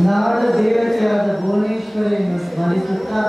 ನಾಡ ದೇವತೆಯಾದ ಭುವನೇಶ್ವರಿಯನ್ನು ಸ್ಮರಿಸುತ್ತಾ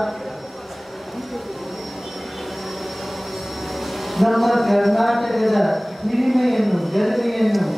ನಮ್ಮ ಕರ್ನಾಟಕದ ಹಿರಿಮೆಯನ್ನು ಗರಿಮೆಯನ್ನು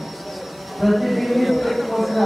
ಪ್ರತಿಬಿಂಬಿಸಲಿಕ್ಕೋಸ್ಕರ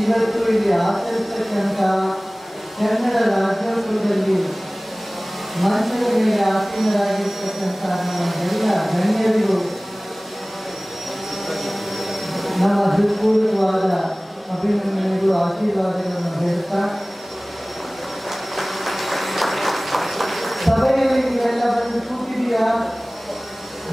ಇವತ್ತು ಇಲ್ಲಿ ಆಚರಿಸತಕ್ಕಂತಹ ಕನ್ನಡ ರಾಜ್ಯೋತ್ಸವದಲ್ಲಿ ಮಂಚದ ಮೇಲೆ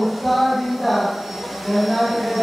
ಉತ್ಸಾಹದಿಂದ ಕರ್ನಾಟಕದ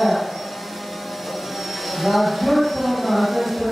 ರಾಜ್ಯೋತ್ಸವವನ್ನು ಆಚರಿಸಲು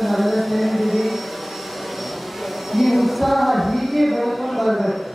ಈ ಉತ್ಸಾಹ ಹೀಗೆ ಬೆಳ್ಕೊಂಡು ಬರಬೇಕು.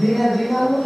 ದಿನ ದಿನವೂ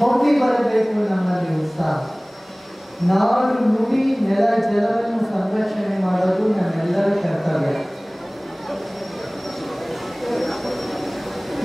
ಹೋಗಿ ಬರಬೇಕು ನಮ್ಮಲ್ಲಿ ಉತ್ಸಾಹ. ನಾಡು ನುಡಿ ನೆಲ ಜಲವನ್ನು ಸಂರಕ್ಷಣೆ ಮಾಡೋದು ನಮ್ಮೆಲ್ಲರ ಕರ್ತವ್ಯ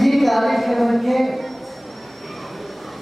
ಈ ಕಾರ್ಯಕ್ರಮಕ್ಕೆ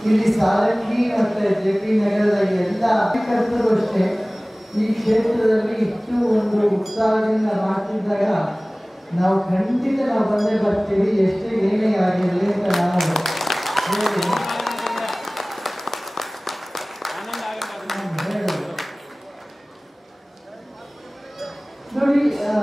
ಇಲ್ಲಿ ಸಾರಂಗಿ ಮತ್ತು ಜೆ ಪಿ ನಗರದ ಎಲ್ಲ ಕಾರ್ಯಕರ್ತರು ಅಷ್ಟೇ ಈ ಕ್ಷೇತ್ರದಲ್ಲಿ ಇಷ್ಟು ಒಂದು ಉತ್ಸಾಹದಿಂದ ಮಾಡ್ತಿದ್ದಾಗ ನಾವು ಖಂಡಿತ ನಾವು ಬಂದೇ ಬರ್ತೀವಿ ಎಷ್ಟೇ ಏನೇ ಆಗಿರಲಿ ಅಂತ ನಾವು ಹೇಳಿ ಹೇಳೋದು. ನೋಡಿ ಆ,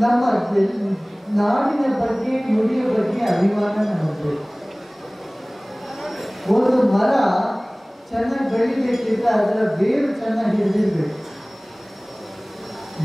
ನಮ್ಮ ನಾಡಿನ ಬಗ್ಗೆ, ನುಡಿಯ ಬಗ್ಗೆ ಅಭಿಮಾನ ನಮಗೆ ಒಂದು ಮರ ಚೆನ್ನಾಗಿ ಬೆಳಿಬೇಕಿದ್ರೆ ಅದರ ಬೇರು ಚೆನ್ನಾಗಿ ಹಿಡಿದಿರ್ಬೇಕು.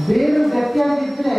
ಬೇರು ಗಟ್ಟಿಯಾಗಿದ್ರೆ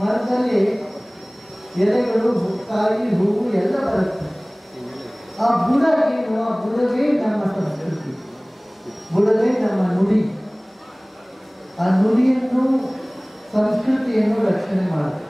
ಮರದಲ್ಲಿ ಎಲೆಗಳು ಕಾಯಿ ಹೂವು ಎಲ್ಲ ಬರುತ್ತೆ. ಆ ಬುಡ ಏನು? ಆ ಬುಡವೇ ನಮ್ಮ ಸಂಸ್ಕೃತಿ. ಬುಡವೇ ನಮ್ಮ ನುಡಿ. ಆ ನುಡಿಯನ್ನು ಸಂಸ್ಕೃತಿಯನ್ನು ರಕ್ಷಣೆ ಮಾಡುತ್ತೆ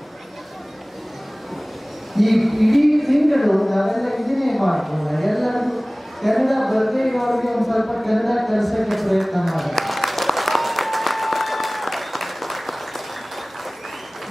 ಈ ಇಡೀ ತಿಂಗಳು ನಾವೆಲ್ಲ ಇದನ್ನೇ ಮಾಡ್ಬೋಣ ಎಲ್ಲರಿಗೂ ಕನ್ನಡ ಬರದೇ ಇರೋರಿಗೆ ಒಂದು ಸ್ವಲ್ಪ ಕನ್ನಡ ಕಲಿಸೋಕ್ಕೆ ಪ್ರಯತ್ನ ಮಾಡಿ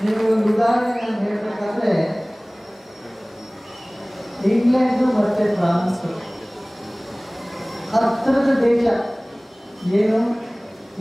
ನೀವು ಒಂದು ಉದಾಹರಣೆ ನಾನು ಹೇಳ್ಬೇಕಾದ್ರೆ ಇಂಗ್ಲೆಂಡು ಮತ್ತೆ ಫ್ರಾನ್ಸ್ ಹತ್ತಿರದ ದೇಶ ಏನು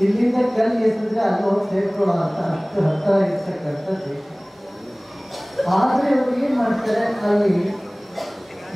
ಇಲ್ಲಿಂದ ಕಲ್ಲು ಎಸಿದ್ರೆ ಅಲ್ಲಿ ಹೋಗಿ ಸೇರ್ಕೊಳ್ಳೋ ಅಂತ ಅಷ್ಟು ಹತ್ತಿರ ಇರ್ತಕ್ಕಂಥ ದೇಶ. ಆದ್ರೆ ಅವ್ರು ಏನ್ ಮಾಡ್ತಾರೆ? ಅಲ್ಲಿ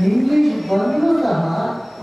ಇಂಗ್ಲಿಷ್ ಬಂದರೂ ಸಹ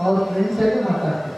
ಅವ್ರ ಫ್ರೆಂಡ್ಸ್ ಆಗಿ ಮಾತಾಡ್ತಾರೆ.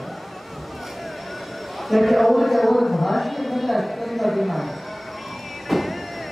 ಯಾಕೆ? ಅವ್ರಿಗೆ ಅವ್ರ ಭಾಷೆ ಮೇಲೆ ಅಷ್ಟೊಂದು ಅಭಿಮಾನ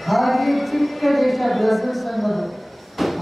ಹಾಗೆ ಚಿಕ್ಕ ದೇಶ ಬ್ರಸಲ್ಸ್ ಅನ್ನೋದು.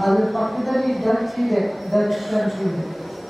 ಅದ್ರ ಪಕ್ಕದಲ್ಲಿ ಡಚ್ ಇದೆ, ಡಚ್ ಕಂಟ್ರಿ ಇದೆ.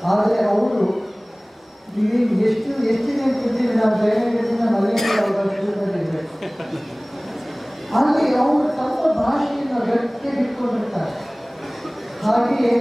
ಆದರೆ ಅವರು ಇಲ್ಲಿ ಎಷ್ಟು, ಎಷ್ಟಿದೆ ಅಂತಿದ್ದೀವಿ ನಾವು ಜಯನಗರದಿಂದ ಅವರು ತಮ್ಮ ಭಾಷೆಯನ್ನು ಗಟ್ಟಿ ಇಟ್ಕೊಂಡಿರ್ತಾರೆ ಹಾಗೆಯೇ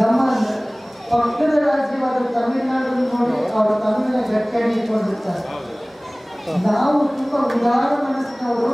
ನಮ್ಮ ಪಕ್ಕದ ರಾಜ್ಯವಾದ ತಮಿಳುನಾಡನ್ನು ನೋಡಿ ಅವರು ತಮಿಳಿನ ಗಟ್ಟಿಯಾಗಿ ಇಟ್ಕೊಂಡಿರ್ತಾರೆ ನಾವು ತುಂಬಾ ಉದಾರ ಮನಸ್ಸಿನವರು.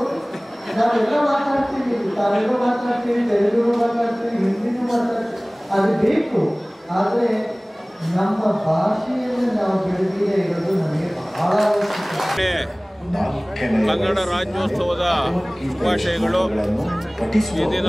ನಾವೆಲ್ಲ ಮಾತಾಡ್ತೀವಿ ತಮಿಳು ಮಾತಾಡ್ತೀವಿ, ತೆಲುಗು ಮಾತಾಡ್ತೀವಿ, ಹಿಂದಿನೂ ಮಾತಾಡ್ತೀವಿ. ಅದು ಬೇಕು. ಆದರೆ ನಮ್ಮ ಭಾಷೆಯನ್ನು ನಾವು ಬೆಳೆದಿದೆ ಇರೋದು ನಮಗೆ ಬಹಳ ಅವಶ್ಯಕ. ಕನ್ನಡ ರಾಜ್ಯೋತ್ಸವದ ಶುಭಾಶಯಗಳು. ಈ ದಿನ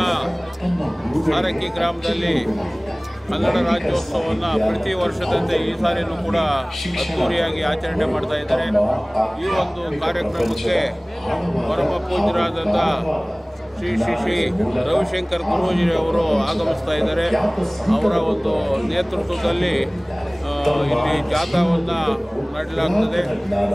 ಹಾರಕ್ಕಿ ಗ್ರಾಮದಲ್ಲಿ ಕನ್ನಡ ರಾಜ್ಯೋತ್ಸವವನ್ನು ಪ್ರತಿ ವರ್ಷದಂತೆ ಈ ಸಾರಿನೂ ಕೂಡ ಅದ್ದೂರಿಯಾಗಿ ಆಚರಣೆ ಮಾಡ್ತಾ ಇದ್ದಾರೆ. ಈ ಒಂದು ಕಾರ್ಯಕ್ರಮಕ್ಕೆ ಪರಮ ಪೂಜ್ಯರಾದಂಥ ಶ್ರೀ ಶ್ರೀ ಶ್ರೀ ರವಿಶಂಕರ್ ಗುರೂಜಿ ಅವರು ಆಗಮಿಸ್ತಾ ಇದ್ದಾರೆ. ಅವರ ಒಂದು ನೇತೃತ್ವದಲ್ಲಿ ಇಲ್ಲಿ ಜಾಥಾವನ್ನು ನಡೆಯಲಾಗ್ತದೆ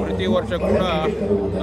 ಪ್ರತಿ ವರ್ಷ ಕೂಡ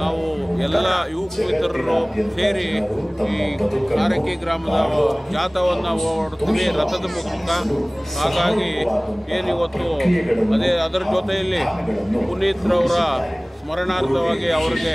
ನಾವು ಎಲ್ಲ ಯುವಕ ಮಿತ್ರರು ಸೇರಿ ಈ ಕಾರಕಿ ಗ್ರಾಮದ ಜಾಥಾವನ್ನು ಓಡುತ್ತೀವಿ ರಥದ ಮೂಲಕ. ಹಾಗಾಗಿ ಏನಿವತ್ತು ಅದೇ ಅದರ ಜೊತೆಯಲ್ಲಿ ಪುನೀತ್ ರವರ ಸ್ಮರಣಾರ್ಥವಾಗಿ ಅವರಿಗೆ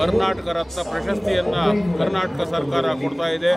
ಕರ್ನಾಟಕ ರತ್ನ ಪ್ರಶಸ್ತಿಯನ್ನು ಕರ್ನಾಟಕ ಸರ್ಕಾರ ಕೊಡ್ತಾ ಇದೆ.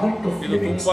ಇದು ತುಂಬ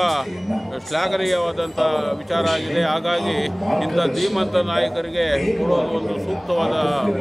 ಶ್ಲಾಘನೀಯವಾದಂಥ ವಿಚಾರ ಆಗಿದೆ. ಹಾಗಾಗಿ ಇಂಥ ಧೀಮಂತ ನಾಯಕರಿಗೆ ಕೊಡೋದು ಒಂದು ಸೂಕ್ತವಾದ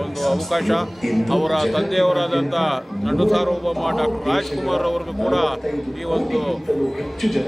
ಒಂದು ಅವಕಾಶ. ಅವರ ತಂದೆಯವರಾದಂಥ ನಂಡು ಸಾರ್ವಭೌಮ ಡಾಕ್ಟರ್ ರಾಜ್ಕುಮಾರ್ ಅವ್ರಿಗೂ ಕೂಡ ಈ ಒಂದು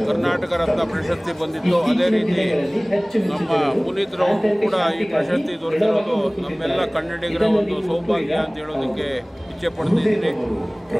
ಕರ್ನಾಟಕ ರತ್ನ ಪ್ರಶಸ್ತಿ ಬಂದಿತ್ತು. ಅದೇ ರೀತಿ ನಮ್ಮ ಪುನೀತ್ ರಾವ್ ಕೂಡ ಈ ಪ್ರಶಸ್ತಿ ದೊರೆತಿರೋದು ನಮ್ಮೆಲ್ಲ ಕನ್ನಡಿಗರ ಒಂದು ಸೌಭಾಗ್ಯ ಅಂತ ಹೇಳೋದಕ್ಕೆ ಇಚ್ಛೆ ಪಡ್ತಿದ್ದೀನಿ.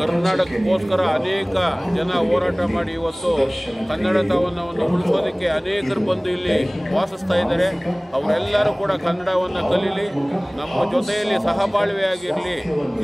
ಕರ್ನಾಟಕಕ್ಕೋಸ್ಕರ ಅನೇಕ ಜನ ಹೋರಾಟ ಮಾಡಿ ಇವತ್ತು ಕನ್ನಡತವನ್ನು ಉಳಿಸೋದಕ್ಕೆ ಅನೇಕರು ಬಂದು ಇಲ್ಲಿ ವಾಸಿಸ್ತಾ ಇದ್ದಾರೆ. ಅವರೆಲ್ಲರೂ ಕೂಡ ಕನ್ನಡವನ್ನು ಕಲೀಲಿ, ನಮ್ಮ ಜೊತೆಯಲ್ಲಿ ಸಹಬಾಳ್ವೆಯಾಗಿರಲಿ,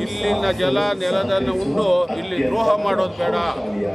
ಇಲ್ಲಿನ ಜಲ ನೆಲದನ್ನು ಉಂಡು, ಇಲ್ಲಿ ದ್ರೋಹ ಮಾಡೋದು ಬೇಡ.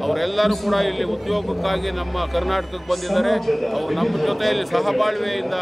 ಅವರೆಲ್ಲರೂ ಕೂಡ ಇಲ್ಲಿ ಉದ್ಯೋಗಕ್ಕಾಗಿ ನಮ್ಮ ಕರ್ನಾಟಕಕ್ಕೆ ಬಂದಿದ್ದಾರೆ. ಅವರು ನಮ್ಮ ಜೊತೆಯಲ್ಲಿ ಸಹಬಾಳ್ವೆಯಿಂದ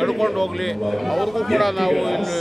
ನಡ್ಕೊಂಡು ಹೋಗಲಿ. ಅವ್ರಿಗೂ ಕೂಡ ನಾವು ಇಲ್ಲಿ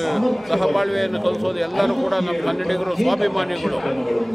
ಸಹಬಾಳ್ವೆಯನ್ನು ಕಲಿಸೋದು ಎಲ್ಲರೂ ಕೂಡ ನಮ್ಮ ಕನ್ನಡಿಗರು ಸ್ವಾಭಿಮಾನಿಗಳು.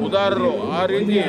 ಉದಾರರು. ಆ ರೀತಿ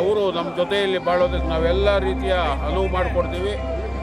ಅವರು ನಮ್ಮ ಜೊತೆಯಲ್ಲಿ ಬಾಳೋದಕ್ಕೆ ನಾವೆಲ್ಲ ರೀತಿಯ ಅನುವು ಮಾಡಿಕೊಡ್ತೀವಿ.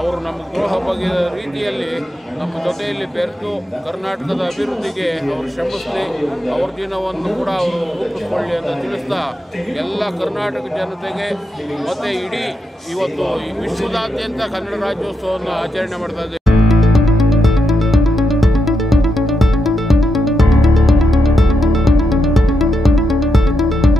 ಅವರು ನಮ್ಮ ದ್ರೋಹ ಬಗೆಯ ರೀತಿಯಲ್ಲಿ ನಮ್ಮ ಜೊತೆಯಲ್ಲಿ ಬೆರೆತು ಕರ್ನಾಟಕದ ಅಭಿವೃದ್ಧಿಗೆ ಅವರು ಶ್ರಮಿಸಲಿ, ಅವ್ರ ದಿನವನ್ನು ಕೂಡ ಅವರು ರೂಪಿಸ್ಕೊಳ್ಳಿ ಅಂತ ತಿಳಿಸ್ತಾ ಎಲ್ಲ ಕರ್ನಾಟಕ ಜನತೆಗೆ ಮತ್ತು ಇಡೀ ಇವತ್ತು ಈ ವಿಶ್ವದಾದ್ಯಂತ ಕನ್ನಡ ರಾಜ್ಯೋತ್ಸವವನ್ನು ಆಚರಣೆ ಮಾಡ್ತಾ